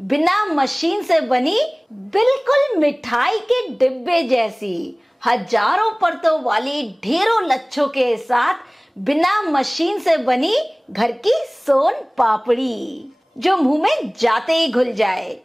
बिना मशीन से बनी बिल्कुल मिठाई के डिब्बे जैसी हज़ारों परतों वाली ढेरों लच्छों के साथ बिना मशीन से बनी घर की सोन पापड़ी, जो मुँह में जाते ही घुल जाए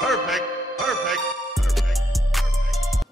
Perfect.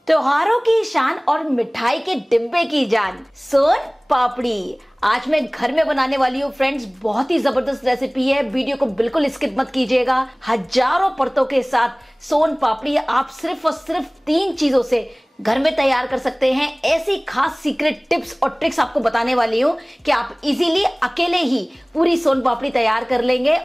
त्योहारों की शान और मिठाई के डिब्बे की जान। सोन पापड़ी। आज मैं घर में बनाने वाली हूँ फ्रेंड्स बहुत ही ज़बरदस्त रेसिपी है। वीडियो को बिल्कुल स्किप मत कीजिएगा। हज़ारों परतों के साथ सोन पापड़ी, आप सिर्फ़ और सिर्फ़ तीन चीज़ों से घर में तैयार कर सकते हैं। ऐसी खास सीक्रेट टिप्स और ट्रिक्स आपको बताने वाली हूँ कि आप इजीली अकेले ही पूरी सोन पापड़ी तैयार कर लेंगे।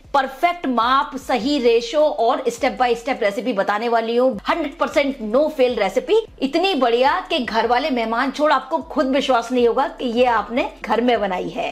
परफेक्ट माप, सही रेशो और स्टेप बाय स्टेप रेसिपी बताने वाली हूँ। 100% नो फेल रेसिपी इतनी बढ़िया कि घर वाले मेहमान, छोड़ आपको खुद विश्वास नहीं होगा कि ये आपने घर में बनाई है।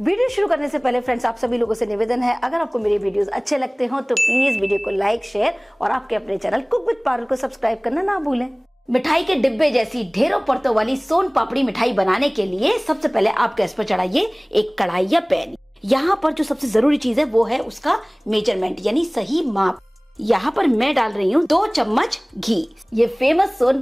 वीडियो शुरू करने से पहले फ्रेंड्स आप सभी लोगों से निवेदन है, अगर आपको मेरे वीडियोस अच्छे लगते हो तो प्लीज़ वीडियो को लाइक शेयर और आपके अपने चैनल कुक विद पारुल को सब्सक्राइब करना ना भूलें। मिठाई के डिब्बे जैसी ढेरों परतों वाली सोन पापड़ी मिठाई बनाने के लिए सबसे पहले आप गैस पर चढ़ाइए एक कढ़ाई या पैन। यहाँ पर जो सबसे ज़रूरी चीज़ है वो है उसका मेज़रमेंट, यानी सही माप। यहाँ पर मैं डाल रही हूँ दो चम्मच घी। ये फ़ेमस सोन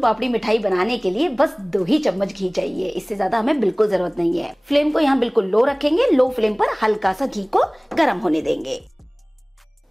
पापड़ी मिठाई बनाने के लिए बस दो ही चम्मच घी चाहिए। इससे ज़्यादा हमें बिल्कुल ज़रूरत नहीं है। फ्लेम को यहाँ बिल्कुल लो रखेंगे, लो फ्लेम पर हल्का सा घी को गर्म होने देंगे।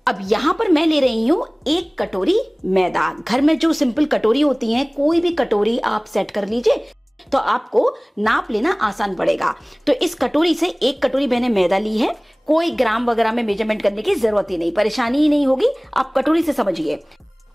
अब यहाँ पर मैं ले रही हूँ एक कटोरी मैदा। घर में जो सिंपल कटोरी होती है, कोई भी कटोरी आप सेट कर लीजिए तो आपको नाप लेना आसान पड़ेगा। तो इस कटोरी से एक कटोरी मैंने मैदा ली है, कोई ग्राम वगैरह में मेज़रमेंट करने की ज़रूरत ही नहीं, परेशानी ही नहीं होगी, आप कटोरी से समझिए।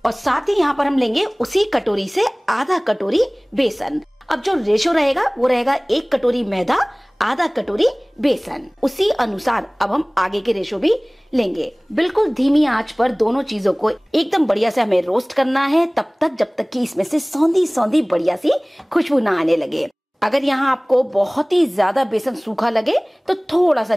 और साथ ही यहाँ पर हम लेंगे उसी कटोरी से आधा कटोरी बेसन। अब जो रेशो रहेगा, वो रहेगा एक कटोरी मैदा, आधा कटोरी बेसन। उसी अनुसार अब हम आगे के रेशो भी लेंगे। बिल्कुल धीमी आँच पर दोनों चीज़ों को एकदम बढ़िया से हमें रोस्ट करना है, तब तक, जब तक कि इसमें से सौंधी सौंधी बढ़िया सी खुशबू ना आने लगे। अगर यहाँ आपको बहुत ही ज़्यादा बेसन सूखा लगे तो थोड़ा सा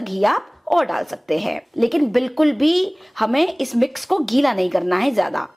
घी आप और डाल सकते हैं। लेकिन बिल्कुल भी हमें इस मिक्स को गीला नहीं करना है ज़्यादा।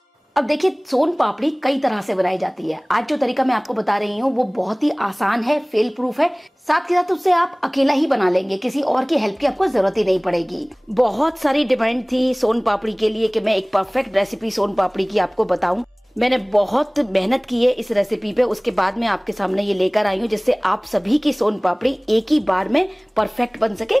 अब देखिए, सोन पापड़ी कई तरह से बनाई जाती है। आज जो तरीका मैं आपको बता रही हूँ, वो बहुत ही आसान है फेल प्रूफ है। साथ के साथ उससे आप अकेला ही बना लेंगे, किसी और की हेल्प की आपको ज़रूरत ही नहीं पड़ेगी। बहुत सारी डिमांड थी सोन पापड़ी के लिए कि मैं एक परफेक्ट रेसिपी सोन पापड़ी की आपको बताऊँ। मैंने बहुत मेहनत की है इस रेसिपी पे। उसके बाद मैं आपके सामने ये लेकर आई हूँ, जिससे आप सभी की सोन पापड़ी एक ही बार में परफेक्ट बन सके,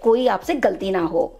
कोई आपसे गलती ना हो।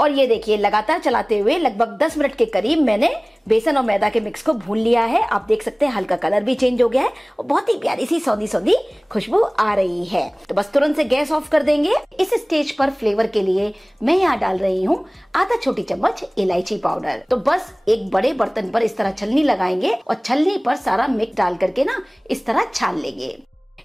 और ये देखिए, लगातार चलाते हुए लगभग 10 मिनट के करीब मैंने बेसन और मैदा के मिक्स को भून लिया है। आप देख सकते हैं, हल्का कलर भी चेंज हो गया है और बहुत ही प्यारी सी सौंधी सौंधी खुशबू आ रही है। तो बस तुरंत से गैस ऑफ़ कर देंगे। इस स्टेज पर फ्लेवर के लिए मैं यहाँ डाल रही हूँ आधा छोटी चम्मच इलायची पाउडर। तो बस एक बड़े बर्तन पर इस तरह छलनी लगाएँगे और छलनी पर सारा मिक्स डाल करके ना इस तरह छान लेंगे।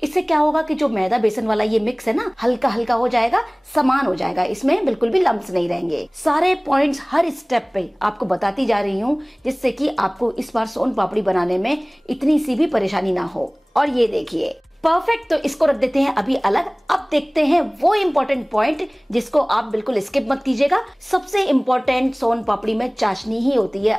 इससे क्या होगा कि जो मैदा बेसन वाला ये मिक्स है ना हल्का हल्का हो जाएगा, समान हो जाएगा। इसमें बिल्कुल भी लम्स नहीं रहेंगे। सारे पॉइंट्स हर स्टेप पे आपको बताती जा रही हूँ, जिससे कि आपको इस बार सोन पापड़ी बनाने में इतनी सी भी परेशानी ना हो। और ये देखिए परफेक्ट तो इसको रख देते हैं अभी अलग। अब देखते हैं वो इम्पोर्टेंट पॉइंट जिसको आप बिल्कुल स्किप मत कीजिएगा। सबसे इंपॉर्टेंट सोन पापड़ी में चाशनी ही होती है।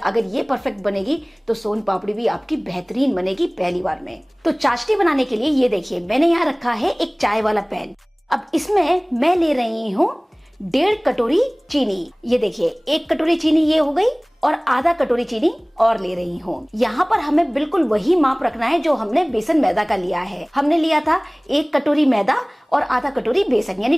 अगर ये परफेक्ट बनेगी तो सोन पापड़ी भी आपकी बेहतरीन बनेगी पहली बार में। तो चाशनी बनाने के लिए ये देखिए, मैंने यहाँ रखा है एक चाय वाला पैन। अब इसमें मैं ले रही हूँ डेढ़ कटोरी चीनी। ये देखिए, एक कटोरी चीनी ये हो गई और आधा कटोरी चीनी और ले रही हूँ। यहाँ पर हमें बिल्कुल वही माप रखना है जो हमने बेसन मैदा का लिया है। हमने लिया था एक कटोरी मैदा और आधा कटोरी बेसन, यानी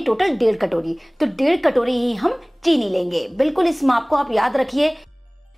टोटल डेढ़ कटोरी। तो डेढ़ कटोरी ही हम चीनी लेंगे। बिल्कुल इस माप को आप याद रखिए।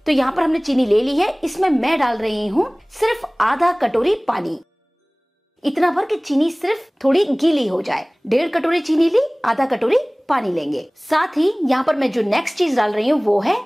तो यहाँ पर हमने चीनी ले ली है। इसमें मैं डाल रही हूँ सिर्फ़ आधा कटोरी पानी। इतना भर कि चीनी सिर्फ़ थोड़ी गीली हो जाए। डेढ़ कटोरी चीनी ली, आधा कटोरी पानी लेंगे। साथ ही यहाँ पर मैं जो नेक्स्ट चीज़ डाल रही हूँ, वो है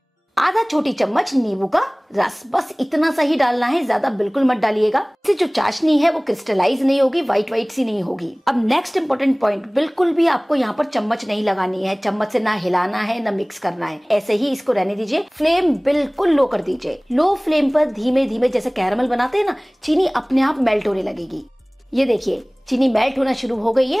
आधा छोटी चम्मच नींबू का रस। बस इतना सा ही डालना है, ज़्यादा बिल्कुल मत डालिएगा। इससे जो चाशनी है, वो क्रिस्टलाइज नहीं होगी व्हाइट व्हाइट सी नहीं होगी। अब नेक्स्ट इम्पोर्टेंट पॉइंट बिल्कुल भी आपको यहाँ पर चम्मच नहीं लगानी है। चम्मच से ना हिलाना है, ना मिक्स करना है। ऐसे ही इसको रहने दीजिए। फ्लेम बिल्कुल लो कर दीजिए। लो फ्लेम पर धीमे धीमे जैसे कैरमल बनाते हैं ना, चीनी अपने आप मेल्ट होने लगेगी। ये देखिए, चीनी मेल्ट होना शुरू हो गई है।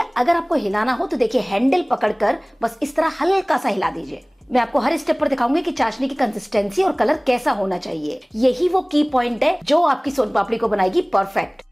अगर आपको हिलाना हो तो देखिए हैंडल पकड़कर बस इस तरह हल्का सा हिला दीजिए। मैं आपको हर स्टेप पर दिखाऊँगी कि चाशनी की कंसिस्टेंसी और कलर कैसा होना चाहिए। यही वो की पॉइंट है जो आपकी सोन पापड़ी को बनाएगी परफेक्ट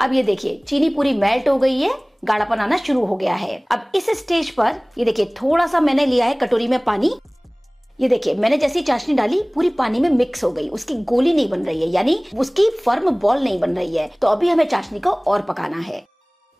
अब ये देखिए, चीनी पूरी मेल्ट हो गई है, गाढ़ापन आना शुरू हो गया है। अब इस स्टेज पर, ये देखिए, थोड़ा सा मैंने लिया है कटोरी में पानी। ये देखिए, मैंने जैसी चाशनी डाली, पूरी पानी में मिक्स हो गई। उसकी गोली नहीं बन रही है, यानी उसकी फर्म बॉल नहीं बन रही है। तो अभी हमें चाशनी को और पकाना है।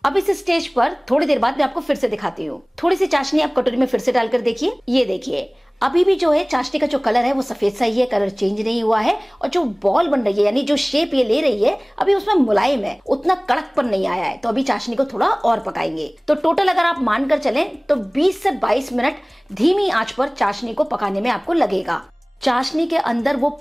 अब इस स्टेज पर थोड़ी देर बाद मैं आपको फिर से दिखाती हूँ। थोड़ी सी चाशनी आप कटोरी में फिर से डालकर देखिए। ये देखिए अभी भी जो है, चाशनी का जो कलर है, वो सफ़ेद सही है कलर चेंज नहीं हुआ है और जो बॉल बन रही है, यानी जो शेप ये ले रही है, अभी उसमें मुलायम है, उतना कड़क पर नहीं आया है तो अभी चाशनी को थोड़ा और पकाएँगे। तो टोटल अगर आप मानकर चलें तो 20 से 22 मिनट धीमी आँच पर चाशनी को पकाने में आपको लगेगा। चाशनी के अंदर वो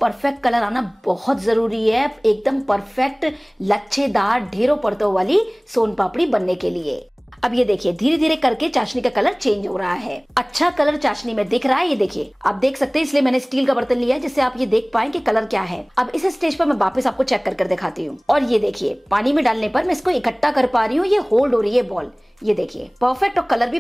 परफेक्ट कलर आना बहुत ज़रूरी है, एकदम परफेक्ट लच्छेदार, ढेरों परतों वाली सोन पापड़ी बनने के लिए। अब ये देखिए धीरे धीरे करके चाशनी का कलर चेंज हो रहा है। अच्छा कलर चाशनी में दिख रहा है, ये देखिए। आप देख सकते हैं, इसलिए मैंने स्टील का बर्तन लिया जिससे आप ये देख पाए कि कलर क्या है। अब इस स्टेज पर मैं वापस आपको चेक कर कर दिखाती हूँ। और ये देखिए, पानी में डालने पर मैं इसको इकट्ठा कर पा रही हूँ, ये होल्ड हो रही है बॉल ये देखिए परफेक्ट और कलर भी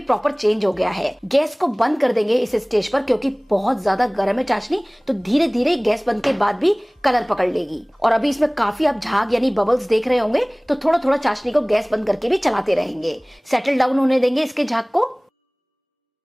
प्रॉपर चेंज हो गया है। गैस को बंद कर देंगे इस स्टेज पर, क्योंकि बहुत ज़्यादा गर्म है चाशनी तो धीरे धीरे गैस बंद के बाद भी कलर पकड़ लेगी। और अभी इसमें काफ़ी आप झाग यानी बबल्स देख रहे होंगे तो थोड़ा थोड़ा चाशनी को गैस बंद करके भी चलाते रहेंगे। सेटल डाउन होने देंगे इसके झाक को।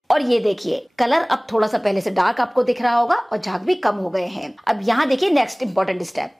और ये देखिए कलर अब थोड़ा सा पहले से डार्क आपको दिख रहा होगा और झाक भी कम हो गए हैं। अब यहाँ देखिए नेक्स्ट इंपॉर्टेंट स्टेप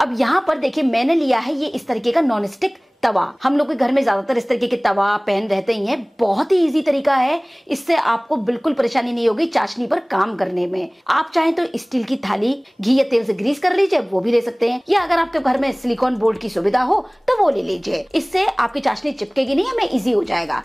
अब यहाँ पर देखिए मैंने लिया है ये इस तरीके का नॉन स्टिक तवा। हम लोग के घर में ज़्यादातर इस तरीके के तवा पैन रहते ही हैं। बहुत ही इजी तरीका है। इससे आपको बिल्कुल परेशानी नहीं होगी चाशनी पर काम करने में। आप चाहें तो स्टील की थाली, घी या तेल से ग्रीस कर लीजिए, वो भी ले सकते हैं। या अगर आपके घर में सिलिकॉन बोर्ड की सुविधा हो तो वो ले लीजिए। इससे आपकी चाशनी चिपकेगी नहीं, हमें इजी हो जाएगा।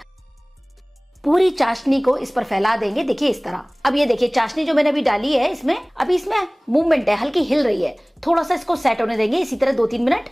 पूरी चाशनी को इस पर फैला देंगे। देखिए इस तरह। अब ये देखिए, चाशनी जो मैंने अभी डाली है इसमें, अभी इसमें मूवमेंट है, हल्की हिल रही है। थोड़ा सा इसको सेट होने देंगे। इसी तरह दो तीन मिनट।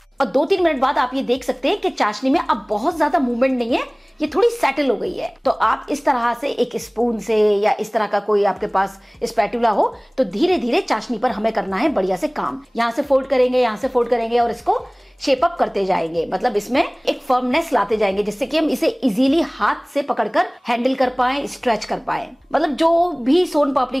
और दो तीन मिनट बाद आप ये देख सकते हैं कि चाशनी में अब बहुत ज़्यादा मूवमेंट नहीं है, ये थोड़ी सेटल हो गई है। तो आप इस तरह से एक स्पून से या इस तरह का कोई आपके पास स्पैटुला हो तो धीरे धीरे चाशनी पर हमें करना है बढ़िया से काम। यहाँ से फोल्ड करेंगे, यहाँ से फोल्ड करेंगे और इसको शेप अप करते जाएँगे। मतलब इसमें एक फर्मनेस लाते जाएँगे, जिससे कि हम इसे इजीली हाथ से पकड़कर हैंडल कर पाए स्ट्रेच कर पाए। मतलब जो भी सोन पापड़ी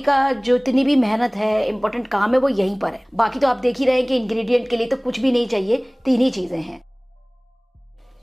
का जो इतनी भी मेहनत है इंपॉर्टेंट काम है, वो यहीं पर है। बाकी तो आप देख ही रहे हैं कि इंग्रेडिएंट के लिए तो कुछ भी नहीं चाहिए, तीन ही चीज़ें हैं।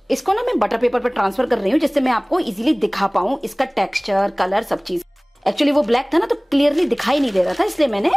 इसको ना मैं बटर पेपर पर ट्रांसफ़र कर रही हूँ, जिससे मैं आपको इजीली दिखा पाऊँ इसका टेक्सचर कलर सब चीज़। एक्चुअली वो ब्लैक था ना तो क्लियरली दिखाई नहीं दे रहा था, इसलिए मैंने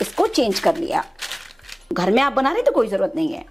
इसको चेंज कर लिया। घर में आप बना रहे तो कोई ज़रूरत नहीं है।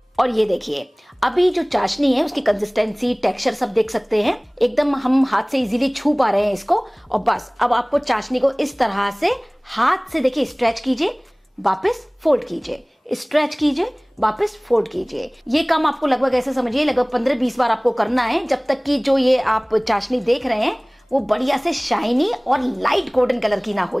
और ये देखिए, अभी जो चाशनी है, उसकी कंसिस्टेंसी टेक्सचर सब देख सकते हैं। एकदम हम हाथ से इजीली छू पा रहे हैं इसको। और बस, अब आपको चाशनी को इस तरह से हाथ से देखिए स्ट्रेच कीजिए, वापस फोल्ड कीजिए। स्ट्रेच कीजिए, वापस फोल्ड कीजिए। ये काम आपको लगभग ऐसे समझिए, लगभग पंद्रह बीस बार आपको करना है, जब तक कि जो ये आप चाशनी देख रहे हैं वो बढ़िया से शाइनी और लाइट गोल्डन कलर की ना हो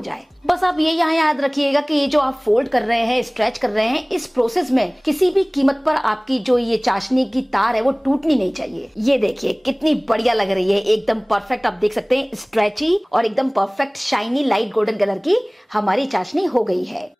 जाए। बस आप ये यहाँ याद रखिएगा कि ये जो आप फोल्ड कर रहे हैं स्ट्रेच कर रहे हैं, इस प्रोसेस में किसी भी कीमत पर आपकी जो ये चाशनी की तार है, वो टूटनी नहीं चाहिए। ये देखिए, कितनी बढ़िया लग रही है। एकदम परफेक्ट आप देख सकते हैं स्ट्रेची और एकदम perfect shiny light golden colour की हमारी चाशनी हो गई है।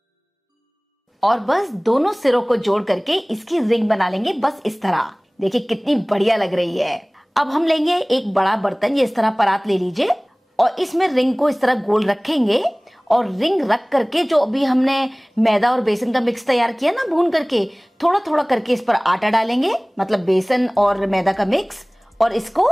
और बस दोनों सिरों को जोड़ करके इसकी रिंग बना लेंगे बस इस तरह। देखिए, कितनी बढ़िया लग रही है। अब हम लेंगे एक बड़ा बर्तन, ये इस तरह परात ले लीजिए, और इसमें रिंग को इस तरह गोल रखेंगे, और रिंग रख करके जो अभी हमने मैदा और बेसन का मिक्स तैयार किया ना भून करके थोड़ा थोड़ा करके इस पर आटा डालेंगे मतलब बेसन और मैदा का मिक्स, और इसको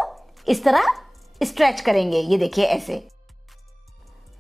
इस तरह स्ट्रेच करेंगे। ये देखिए ऐसे।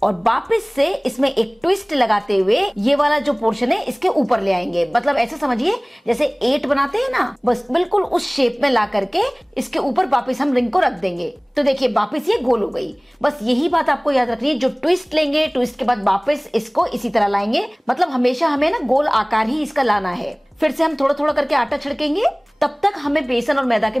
और वापस से इसमें एक ट्विस्ट लगाते हुए ये वाला जो पोर्शन है, इसके ऊपर ले आएँगे। मतलब ऐसे समझिए, जैसे एट बनाते हैं ना, बस बिल्कुल उस शेप में ला करके इसके ऊपर वापस हम रिंग को रख देंगे। तो देखिए, वापस ये गोल हो गई। बस यही बात आपको याद रखनी है, जो ट्विस्ट लेंगे ट्विस्ट के बाद वापस इसको इसी तरह लाएँगे। मतलब हमेशा हमें ना गोल आकार ही इसका लाना है। फिर से हम थोड़ा थोड़ा करके आटा छिड़केंगे। तब तक हमें बेसन और मैदा के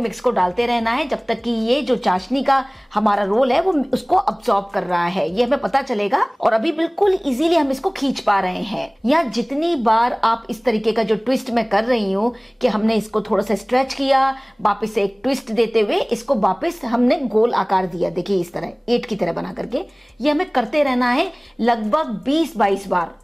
मिक्स को डालते रहना है। जब तक कि ये जो चाशनी का हमारा रोल है, वो उसको अब्सॉर्ब कर रहा है। ये हमें पता चलेगा और अभी बिल्कुल इजीली हम इसको खींच पा रहे हैं। या जितनी बार आप इस तरीके का जो ट्विस्ट मैं कर रही हूँ कि हमने इसको थोड़ा सा स्ट्रेच किया, वापिस एक ट्विस्ट देते हुए इसको वापिस हमने गोल आकार दिया। देखिए इस तरह एट की तरह बना करके। ये हमें करते रहना है लगभग बीस बाईस बार।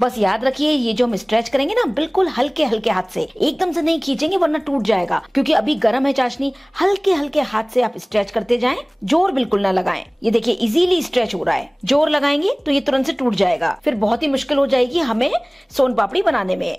बस याद रखिए ये जो हम स्ट्रेच करेंगे ना बिल्कुल हल्के हल्के हाथ से एकदम से नहीं खींचेंगे वरना टूट जाएगा। क्योंकि अभी गर्म है चाशनी हल्के हल्के हाथ से आप स्ट्रेच करते जाएँ ज़ोर बिल्कुल ना लगाएँ। ये देखिए इजीली स्ट्रेच हो रहा है। ज़ोर लगाएँगे तो ये तुरंत से टूट जाएगा। फिर बहुत ही मुश्किल हो जाएगी हमें सोन पापड़ी बनाने में।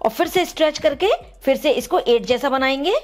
और फिर से स्ट्रेच करके फिर से इसको एट जैसा बनाएँगे।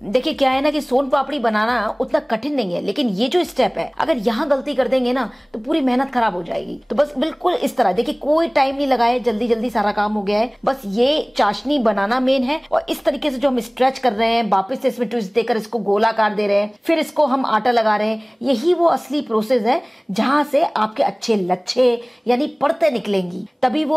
देखिए, क्या है ना कि सोन पापड़ी बनाना उतना कठिन नहीं है, लेकिन ये जो स्टेप है, अगर यहाँ गलती कर देंगे ना तो पूरी मेहनत खराब हो जाएगी। तो बस बिल्कुल इस तरह, देखिए, कोई टाइम नहीं लगाए जल्दी जल्दी सारा काम हो गया है। बस ये चाशनी बनाना मेन है, और इस तरीके से जो हम स्ट्रेच कर रहे हैं, वापस से इसमें ट्विस्ट देकर इसको गोलाकार दे रहे हैं, फिर इसको हम आटा लगा रहे हैं, यही वो असली प्रोसेस है, जहाँ से आपके अच्छे लच्छे, यानी परतें निकलेंगी, तभी वो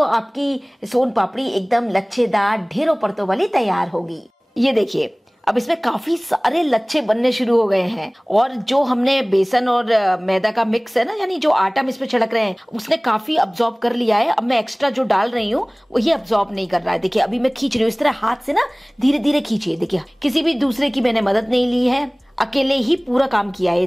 आपकी सोन पापड़ी एकदम लच्छेदार, ढेरों परतों वाली तैयार होगी। ये देखिए अब इसमें काफ़ी सारे लच्छे बनने शुरू हो गए हैं। और जो हमने बेसन और मैदा का मिक्स है ना, यानी जो आटा हम इसमें छिड़क रहे हैं, उसने काफ़ी अब्जॉर्ब कर लिया है। अब मैं एक्स्ट्रा जो डाल रही हूँ वो ये अब्जॉर्ब नहीं कर रहा है। देखिए, अभी मैं खींच रही हूँ, इस तरह हाथ से ना धीरे धीरे खींचिए। देखिए, किसी भी दूसरे की मैंने मदद नहीं ली है। अकेले ही पूरा काम किया है,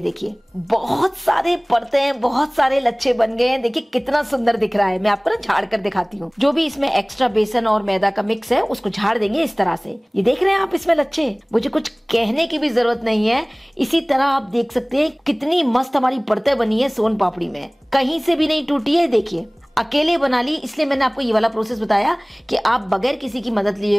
देखिए। बहुत सारे परतें बहुत सारे लच्छे बन गए हैं। देखिए, कितना सुंदर दिख रहा है। मैं आपको ना झाड़ कर दिखाती हूँ। जो भी इसमें एक्स्ट्रा बेसन और मैदा का मिक्स है, उसको झाड़ देंगे इस तरह से। ये देख रहे हैं आप इसमें लच्छे? मुझे कुछ कहने की भी ज़रूरत नहीं है। इसी तरह आप देख सकते हैं, कितनी मस्त हमारी परतें बनी है सोन पापड़ी में। कहीं से भी नहीं टूटी है, देखिए। अकेले बना ली, इसलिए मैंने आपको ये वाला प्रोसेस बताया कि आप बगैर किसी की मदद लिए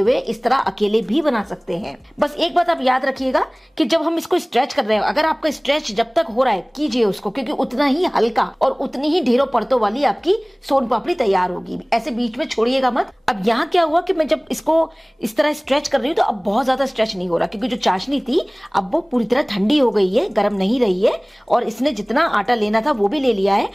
हुए इस तरह अकेले भी बना सकते हैं। बस एक बात आप याद रखिएगा कि जब हम इसको स्ट्रेच कर रहे हैं, अगर आपका स्ट्रेच जब तक हो रहा है, कीजिए उसको, क्योंकि उतना ही हल्का और उतनी ही ढेरों परतों वाली आपकी सोन पापड़ी तैयार होगी। ऐसे बीच में छोड़िएगा मत। अब यहाँ क्या हुआ कि मैं जब इसको इस तरह स्ट्रेच कर रही हूँ तो अब बहुत ज़्यादा स्ट्रेच नहीं हो रहा, क्योंकि जो चाशनी थी, अब वो पूरी तरह ठंडी हो गई है, गर्म नहीं रही है, और इसने जितना आटा लेना था वो भी ले लिया है।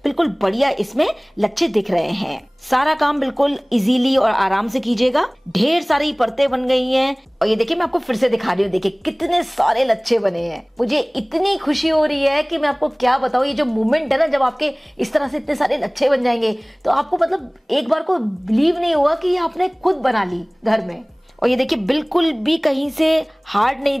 बिल्कुल बढ़िया इसमें लच्छे दिख रहे हैं। सारा काम बिल्कुल इजीली और आराम से कीजिएगा। ढेर सारी परतें बन गई हैं। और ये देखिए, मैं आपको फिर से दिखा रही हूँ। देखिए, कितने सारे लच्छे बने हैं। मुझे इतनी खुशी हो रही है कि मैं आपको क्या बताऊँ, ये जो मूवमेंट है ना, जब आपके इस तरह से इतने सारे लच्छे बन जाएँगे तो आपको मतलब एक बार को बिलीव नहीं हुआ कि ये आपने खुद बना ली घर में। और ये देखिए, बिल्कुल भी कहीं से हार्ड नहीं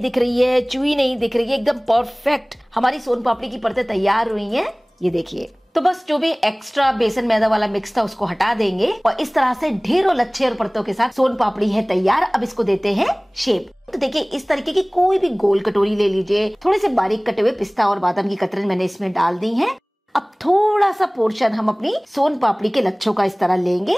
दिख रही है, चुई नहीं दिख रही है, एकदम परफेक्ट हमारी सोन पापड़ी की परतें तैयार हुई हैं। ये देखिए। तो बस जो भी एक्स्ट्रा बेसन मैदा वाला मिक्स था उसको हटा देंगे और इस तरह से ढेरों लच्छे और परतों के साथ सोन पापड़ी है तैयार। अब इसको देते हैं शेप तो देखिए, इस तरीके की कोई भी गोल कटोरी ले लीजिए। थोड़े से बारीक कटे हुए पिस्ता और बादाम की कतरन मैंने इसमें डाल दी है। अब थोड़ा सा पोर्शन हम अपनी सोन पापड़ी के लच्छों का इस तरह लेंगे।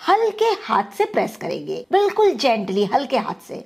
हल्के हाथ से प्रेस करेंगे। बिल्कुल जेंटली हल्के हाथ से।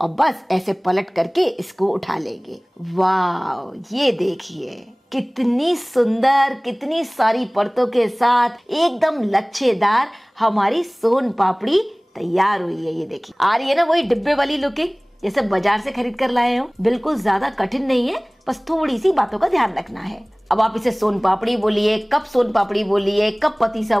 और बस ऐसे पलट करके इसको उठा लेंगे। वाह ये देखिए। कितनी सुंदर, कितनी सारी परतों के साथ एकदम लच्छेदार हमारी सोन पापड़ी तैयार हुई है, ये देखिए। आ रही है ना वही डिब्बे वाली लुकिंग जैसे बाज़ार से खरीद कर लाए हो। बिल्कुल ज़्यादा कठिन नहीं है, बस थोड़ी सी बातों का ध्यान रखना है। अब आप इसे सोन पापड़ी बोलिए कब सोन पापड़ी बोलिए कब पतीसा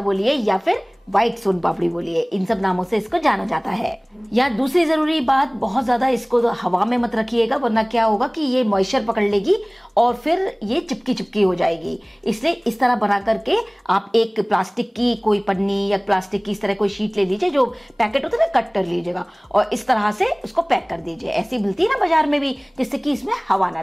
बोलिए, या फिर व्हाइट सोन पापड़ी बोलिए, इन सब नामों से इसको जाना जाता है। यहाँ दूसरी ज़रूरी बात, बहुत ज़्यादा इसको हवा में मत रखिएगा, वरना क्या होगा कि ये मॉइस्चर पकड़ लेगी और फिर ये चिपकी चिपकी हो जाएगी। इसलिए इस तरह बना करके आप एक प्लास्टिक की कोई पन्नी या प्लास्टिक की इस तरह कोई शीट ले लीजिए, जो पैकेट होता है ना कट कर लीजिएगा और इस तरह से उसको पैक कर दीजिए। ऐसी मिलती है ना बाज़ार में भी, जिससे कि इसमें हवा ना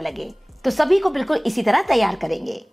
लगे। तो सभी को बिल्कुल इसी तरह तैयार करेंगे।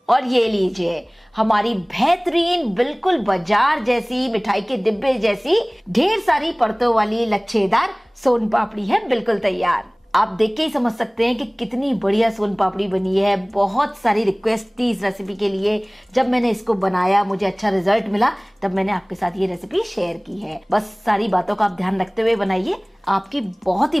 और ये लीजिए, हमारी बेहतरीन, बिल्कुल बाज़ार जैसी, मिठाई के डिब्बे जैसी, ढेर सारी परतों वाली लच्छेदार सोन पापड़ी है, बिल्कुल तैयार। आप देख के ही समझ सकते हैं कि कितनी बढ़िया सोन पापड़ी बनी है। बहुत सारी रिक्वेस्ट थी इस रेसिपी के लिए। जब मैंने इसको बनाया, मुझे अच्छा रिज़ल्ट मिला, तब मैंने आपके साथ ये रेसिपी शेयर की है। बस सारी बातों का आप ध्यान रखते हुए बनाइए। आपकी बहुत ही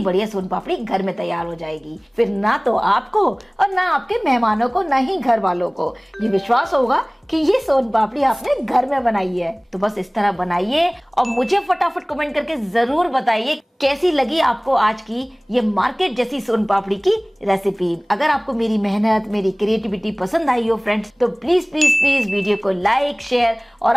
बढ़िया सोन पापड़ी घर में तैयार हो जाएगी। फिर ना तो आपको और ना आपके मेहमानों को, ना ही घर वालों को। ये विश्वास होगा कि ये सोन पापड़ी आपने घर में बनाई है। तो बस इस तरह बनाइए और मुझे फटाफट कमेंट करके ज़रूर बताइए कैसी लगी आपको आज की ये मार्केट जैसी सोन पापड़ी की रेसिपी अगर आपको मेरी मेहनत, मेरी क्रिएटिविटी पसंद आई हो फ्रेंड्स तो प्लीज़ प्लीज़ प्लीज़ वीडियो को लाइक शेयर और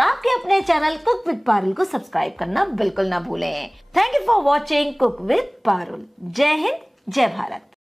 आपके अपने चैनल कुक विद पारुल को सब्सक्राइब करना बिल्कुल ना भूलें। Thank you for watching cook with Parul जय हिंद, जय भारत।